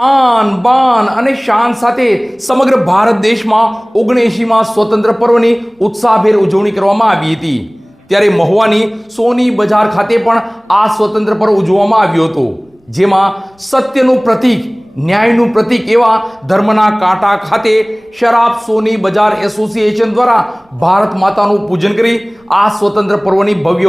આન, બાન અને શાન સાથે સમગ્ર ભારત દેશમાં ઓગણએંશીમાં સ્વતંત્ર પર્વની ઉત્સાહભેર ઉજવણી કરવામાં આવી હતી. ત્યારે મહુવાની સોની બજાર ખાતે પણ આ સ્વતંત્ર પર્વ ઉજવવામાં આવ્યું હતું. જેમાં સત્યનું પ્રતીક, ન્યાયનું પ્રતીક એવા ધર્મના કાંટા ખાતે શરાબ સોની બજાર એસોસિએશન દ્વારા ભારત માતાનું પૂજન કરી આ સ્વતંત્ર પર્વની ભવ્ય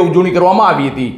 ઉજવણી કરવામાં આવી હતી.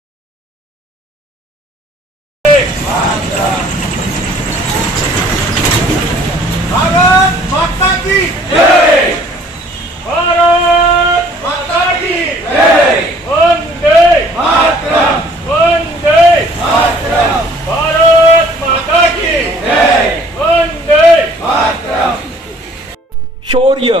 શૌર્ય,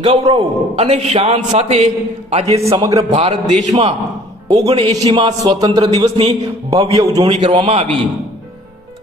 ગૌરવ અને શાન સાથે આજે સમગ્ર ભારત દેશમાં ઓગણએંશીમાં સ્વતંત્ર દિવસની ભવ્ય ઉજવણી કરવામાં આવી.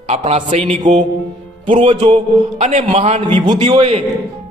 આપણા સૈનિકો, પૂર્વજો અને મહાન વિભૂતિઓએ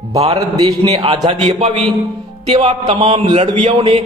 ભારત દેશને આઝાદી અપાવી તેવા તમામ લડવીયાઓને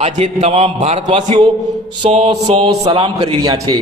આજે તમામ ભારતવાસીઓ સો સો સલામ કરી રહ્યા છે.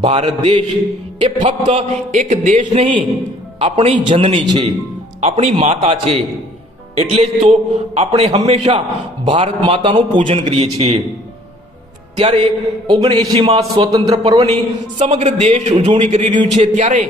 ભારત દેશ એ ફક્ત એક દેશ નહીં, આપણી જનની છે, આપણી માતા છે. એટલે જ તો આપણે હંમેશા ભારત માતાનું પૂજન કરીએ છીએ. ત્યારે ઓગણએંશીમાં સ્વતંત્ર પર્વની સમગ્ર દેશ ઉજવણી કરી રહ્યું છે ત્યારે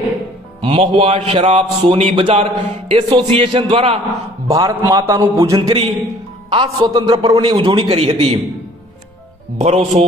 મહુવા શરાબ સોની બજાર એસોસિએશન દ્વારા ભારત માતાનું પૂજન કરી આ સ્વતંત્ર પર્વની ઉજવણી કરી હતી. ભરોસો,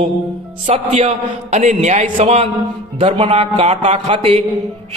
સત્ય અને ન્યાય સમાન ધર્મના કાંટા ખાતે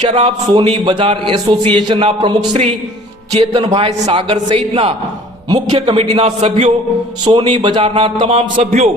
શરાબ સોની બજાર એસોસિએશનના પ્રમુખ શ્રી ચેતનભાઈ સાગર સહિતના મુખ્ય કમિટીના સભ્યો, સોની બજારના તમામ સભ્યો,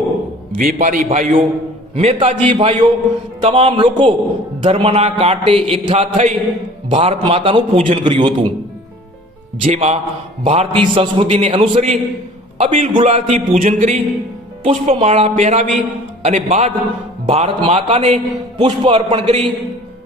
વેપારી ભાઈઓ, મહેતાજી ભાઈઓ, તમામ લોકો ધર્મના કાંટે એકઠા થઈ ભારત માતાનું પૂજન કર્યું હતું. જેમાં ભારતીય સંસ્કૃતિને અનુસરી અબીલ ગુલાલથી પૂજન કરી પુષ્પમાળા પહેરાવી અને બાદ ભારત માતાને પુષ્પ અર્પણ કરી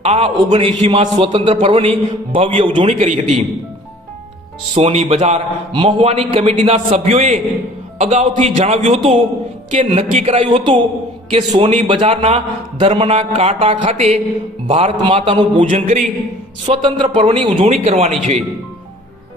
આ ઓગણએંશીમાં સ્વતંત્ર પર્વની ભવ્ય ઉજવણી કરી હતી. સોની બજાર મહુવાની કમિટીના સભ્યોએ અગાઉથી જણાવ્યું હતું કે નક્કી કરાયું હતું કે સોની બજારના ધર્મના કાંટા ખાતે ભારત માતાનું પૂજન કરી સ્વતંત્ર પર્વની ઉજવણી કરવાની છે.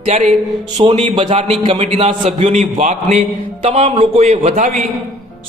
ત્યારે સોની બજારની કમિટીના સભ્યોની વાતને તમામ લોકોએ વધાવી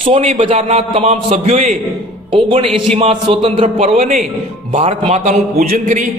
સોની બજારના તમામ સભ્યોએ ઓગણએંશીમાં સ્વતંત્ર પર્વને ભારત માતાનું પૂજન કરી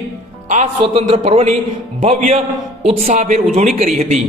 આ સ્વતંત્ર પર્વની ભવ્ય ઉત્સાહભેર ઉજવણી કરી હતી.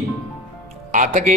આ તકે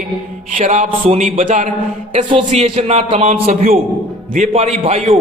શરાબ સોની બજાર એસોસિએશનના તમામ સભ્યો વેપારી ભાઈઓ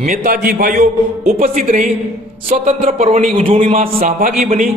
મહેતાજી ભાઈઓ ઉપસ્થિત રહી સ્વતંત્ર પર્વની ઉજવણીમાં સહભાગી બની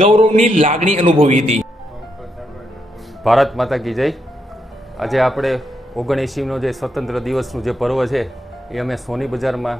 ગૌરવની લાગણી અનુભવી હતી. ભારત માતા કી જય. આજે આપણે ઓગણએંશીનો જે સ્વતંત્ર દિવસનું જે પર્વ છે, એ અમે સોની બજારમાં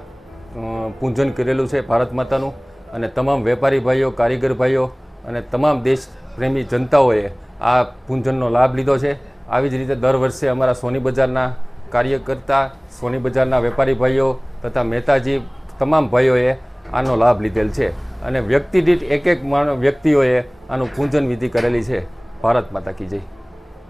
પૂજન કરેલું છે ભારત માતાનું. અને તમામ વેપારી ભાઈઓ, કારીગર ભાઈઓ અને તમામ દેશ પ્રેમી જનતાઓએ આ પૂજનનો લાભ લીધો છે. આવી જ રીતે દર વર્ષે અમારા સોની બજારના કાર્યકર્તા સોની બજારના વેપારી ભાઈઓ તથા મહેતાજી તમામ ભાઈઓએ આનો લાભ લીધેલ છે. અને વ્યક્તિ દીઠ એક એક વ્યક્તિઓએ આનું પૂજન વિધિ કરેલી છે. ભારત માતા કી જય.